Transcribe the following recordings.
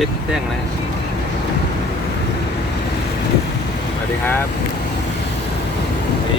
ปิดแจ้งเลยสวัสดีครับ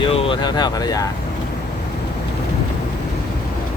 อยู่แถวๆพัทยา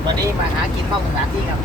วันนี้มาหากินนอกสถานที่ครับ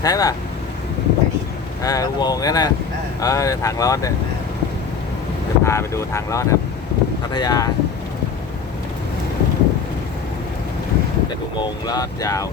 ใช่ป่ะไอ้นี่เอออุโมงค์นี่นะเออเออทางรอดเนี่ยจะพาไปดูทางรอดครับพัทยาเป็นอุโมงค์ลอดยาว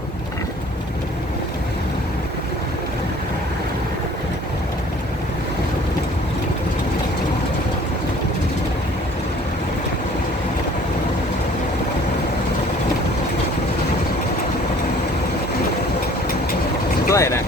ด้วยนะ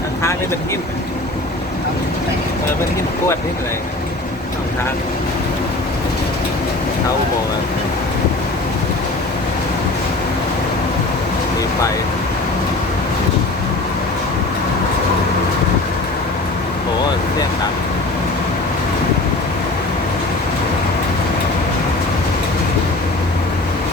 ข้างๆนี่เป็นหินนะ ไอ้ เออเป็นหินกวดหินอะไรสองทางเข้าอุโมงค์อะมีไฟโอ้เสียงดัง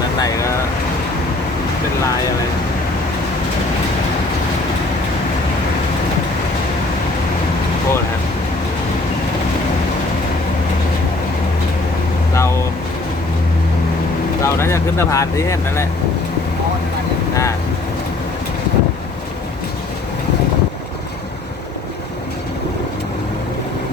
ด้านในก็เป็นลายอะไร โทษครับ เรา เราน่าจะขึ้นสะพานที่เห็นนั่นแหละมอสมาเนี่ยอ่า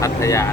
พัทยา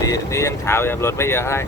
ดีนี่ยังเช้ายังรถไม่เยอะเท่าไหร่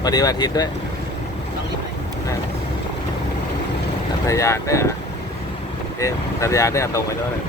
พอดีวันอาทิตย์ด้วยต้องรีบไปนะพัทยาเนี่ย เอ๊ะพัทยาเนี่ยตรงไปด้วยเลย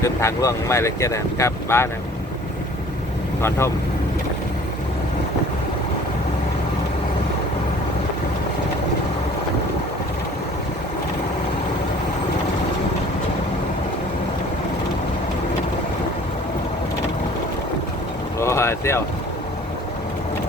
ขึ้น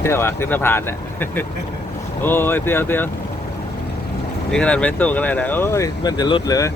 เที่ยววอะขึ้นสะพานเนี่ยโอ้ยเที่ยวเที่ยวนี่ขนาดไม่สู้กันเลยนะโอ้ยมันจะรุดเลย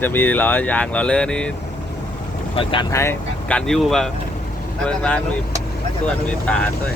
จะมีล้อยางล้อเลื่อนี่ประกันให้กันยู่ป่ะเพื่อนบ้านมีส่วนมีตาด้วย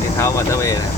นี่เขามาเตอร์เวย์นะ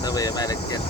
เตอร์เวย์ไม่ละเกียด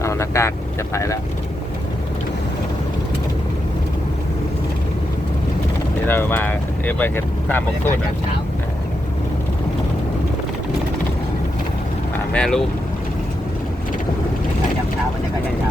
เอาหน้ากาก จะไปแล้วนี่เรามาเอไปเห็ดตามมงคุดบรรอะยากาศเช้าอ่าแม่ลูกยากาศเช้าบรรยากาศเช้า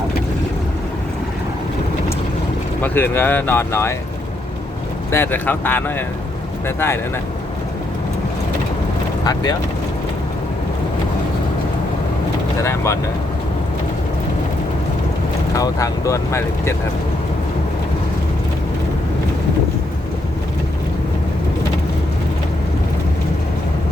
เมื่อคืนก็นอนน้อยแดดจะเขาตาหน่อยแต่ใต้แล้วนะพักเดียวจะได้บอลนะ เข้าทางด่วนหมายเลขเจ็ดครับ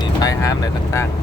มีป้ายห้ามอะไรต่างๆ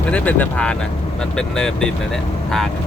ไม่ได้เป็นสะพานนะ มันเป็นเนินดินนะเนี่ย ทางอะ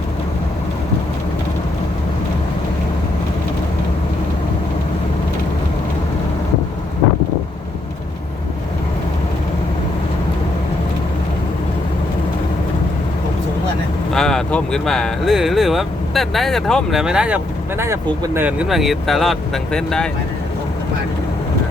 ผมสูงเหมือนนะ อ่า ท่มขึ้นมาหรือหรือว่าแต่น่าจะท่มเลยไม่น่าจะไม่น่าจะผูกเป็นเนินขึ้นมาอย่างงี้ตลอดทั้งเส้นได้มานะผมขึ้นมา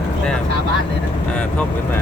ผมเนี่ยราคาบ้านเลยนะอ่าท่มขึ้นมา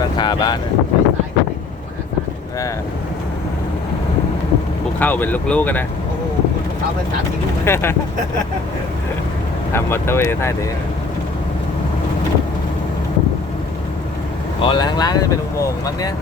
ราคาบ้านนะใช้ทรายกันเลยมหาศาลอ่าภูเข้าเป็นลูกๆกันนะโอ้โหคุณเขาเป็นสามสี่ลูกเลยทำมอเตอร์เวย์ท่านี้อ๋อแล้วข้างล่างก็จะเป็นอุโมงค์มั้งเนี่ย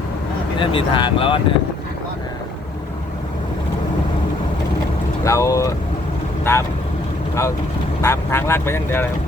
เนี่ยมีทางลอดเนี่ย ทางรอด เราตามเราตามทางลาดไปอย่างเดียวเลยครับ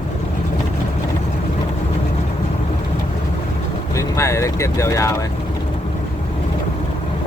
วิ่งไม่ได้เก็บยาวๆไป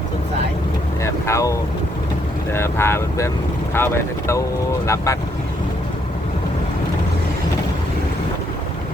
สุดสเข้าจะพาเพื่อนๆเข้าไปในตู้รับบัตร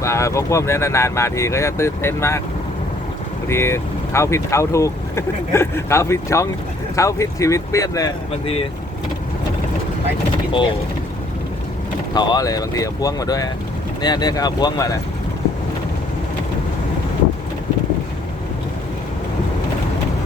ว่าพวกพวกเนี้ยนานๆมาทีก็จะตื่นเต้นมากบางทีเข้าผิดเข้าถูก เข้าผิดช่อง เข้าผิดชีวิตเปลี่ยนเลยบางที ไปถึงกินโอ้เนี่ยท้อเลยบางทีเอาพ่วงมาด้วยนะเนี่ยเนี่ยก็เอาพ่วงมาเลย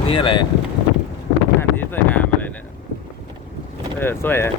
นี่อะไรอะสถานที่สวยงามอะไรเนี่ย เออสวยอะ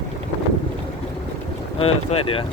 เออสวยดีวะ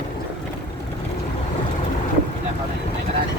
แล้วเขาไหนไหนก็ได้เลย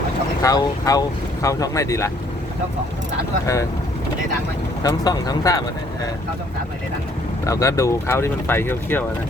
เอาช่องให้เข้าเข้าเข้าช่องไหนดีล่ะช่องสองช่องสามด้วยเออ เลยดังไหมช่องสองช่องสามอะเนี่ยเออเข้าช่องสามไปเลยดังไหมเราก็ดูเข้าที่มันไปเขี้ยวๆอะนะ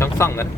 ช่องสองกัน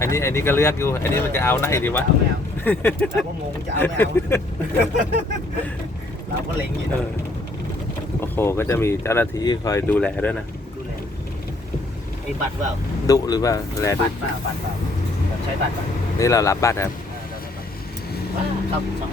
อันนี้อันนี้ก็เลือกอยู่ อันนี้มันจะเอาไหนดีวะเอาไม่เอาเราก็งงจะเอาไม่เอาเราก็เล็งอยู่เออโอ้โหก็จะมีเจ้าหน้าที่คอยดูแลด้วยนะดูแลไอ้บัตรเปล่าดุหรือเปล่าแลดุบัตรเปล่าบัตรเปล่าแบบใช้บัตรเปล่านี่เรารับบัตรครับ เออเราได้บัตรว้าเข้าผิดช่อง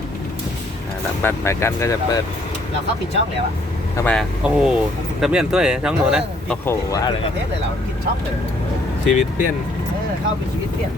อ่ารับบัตรหมายกันก็จะเปิดเราเข้าผิดช่องแล้วอะทำไมอะโอ้โหจะเปลี่ยนตัวเหรอช่องหนูนะ โอ้โหว่าอะไรผิดประเภทเลยเราผิดช่องเลยชีวิตเปลี่ยนเออเข้าผิดชีวิตเปลี่ยน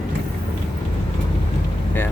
เนี่ย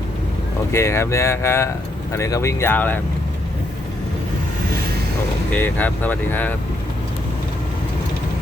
โอเคครับเนี่ยก็อันนี้ก็วิ่งยาวแล้วโอเคครับ สวัสดีครับ